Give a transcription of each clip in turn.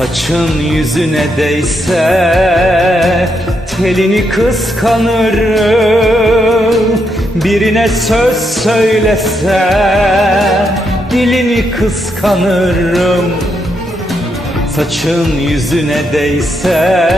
Saçın yüzüne değse Telini kıskanırım Birine söz söylese Dilini kıskanırım. Saçın yüzüne değse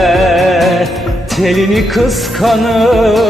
Telini kıskanırım.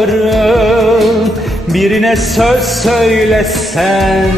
Birine söz söylesen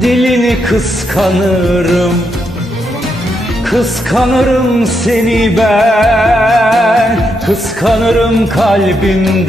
Dilini kıskanırım Kıskanırım seni ben Kıskanırım kalbimden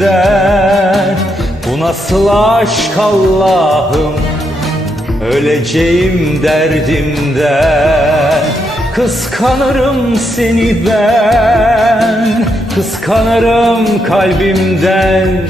Bu nasıl aşk Allah'ım Öleceğim derdimden Kıskanırım seni ben Kıskanırım kalbimden.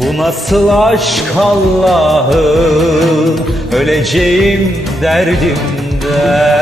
Bu nasıl aşk Allah'ım Öleceğim derdimden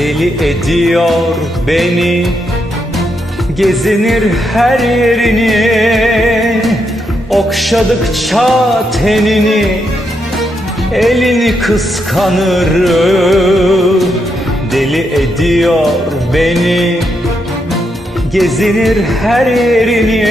Deli ediyor beni Gezinir her yerini. Okşadıkça tenini Elini kıskanırım. Deli ediyor beni Gezinir her yerini.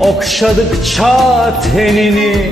Okşadıkça tenini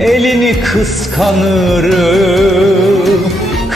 Elini kıskanırım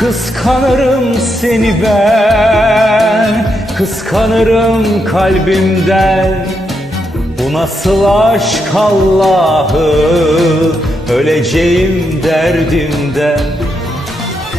Kıskanırım seni ben Kıskanırım kalbimden. Bu nasıl aşk Allah'ı Öleceğim derdimden.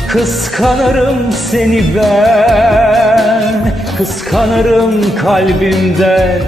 Kıskanırım seni ben Kıskanırım kalbimden.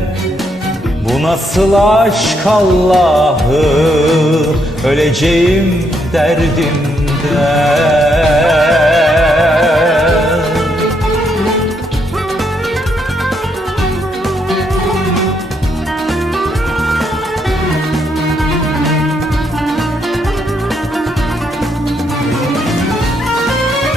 Bu nasıl aşk Allah'ı Öleceğim derdimden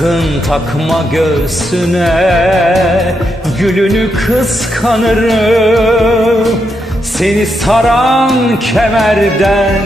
Sakın takma göğsüne Gülünü kıskanırım. Seni saran kemerden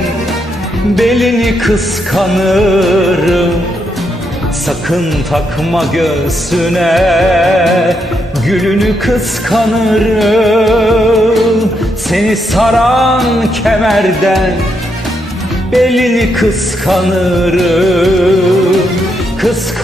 Belini kıskanırım. Sakın takma göğsüne Gülünü kıskanırım. Seni saran kemerden Belini kıskanırım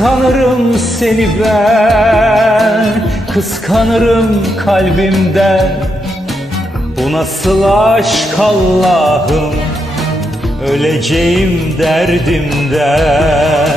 Kıskanırım seni ben Kıskanırım kalbimden Bu nasıl aşk Allah'ım Öleceğim derdimden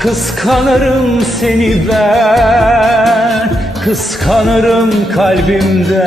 Kıskanırım seni ben Kıskanırım kalbimden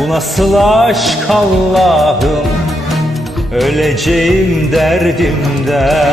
Bu nasıl aşk Allah'ım Öleceğim derdimden